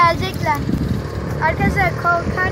Gelecekler. Arkadaşlar korkar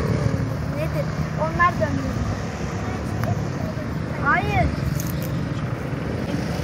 nedir? Onlar dönüyor. Hayır.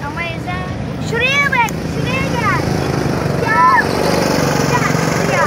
Ama Ezel. Şuraya bak. Şuraya gel. Ya. Gel. Şuraya.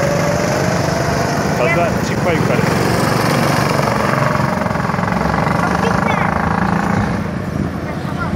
Fazla çıkma yukarı. Bak gitme. Ha, Tamam.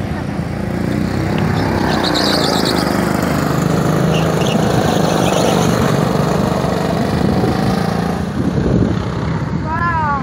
Wow.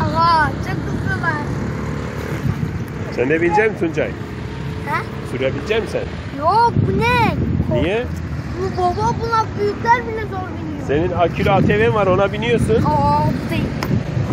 Aha, çok hızlılar. Sen de bilecek misin Tuncay? Ha? Sürebilecek misin sen? Yok bu ne? Niye? Bu baba buna büyükler bile zor biniyor. Senin akülü ATV'n var ona biniyorsun. Aa değil.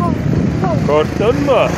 Kork, kork. Korktun mu?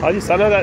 Hadi sana da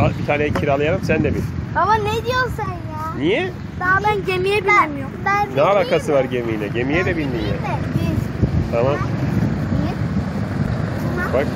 al bir tane kiralayalım sen de bin. Baba ne diyorsun sen ya? Niye? Daha ben gemiye binemiyorum. Ben, Ne alakası var gemiyle? Gemiye de bindin ya. Tamam. Niye? Bak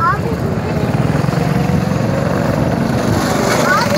Abi Abi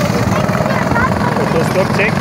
otostop çek.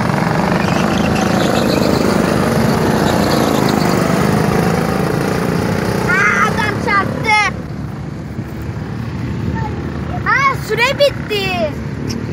Süre bitti.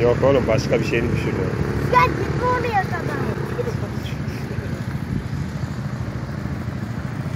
Yok oğlum başka bir şeyini düşürüyor. Gel git oraya kadar.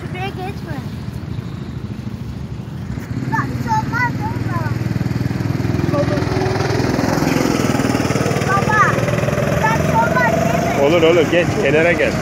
Şuraya geçme. Bak olmaz olmaz. Olur olur geç kenara gel.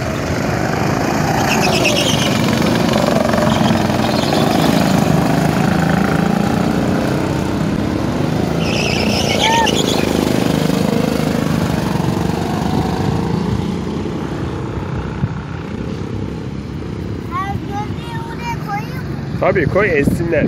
Tabii koy essinler.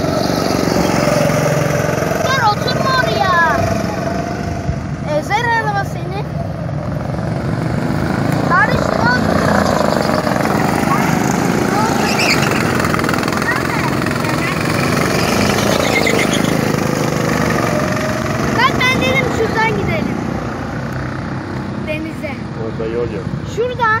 Denize. Orada yol yok. Şuradan.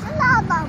Şuradan.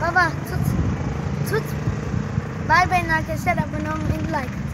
Baba tut. Tut. Bay bayın arkadaşlar abone olmayı like.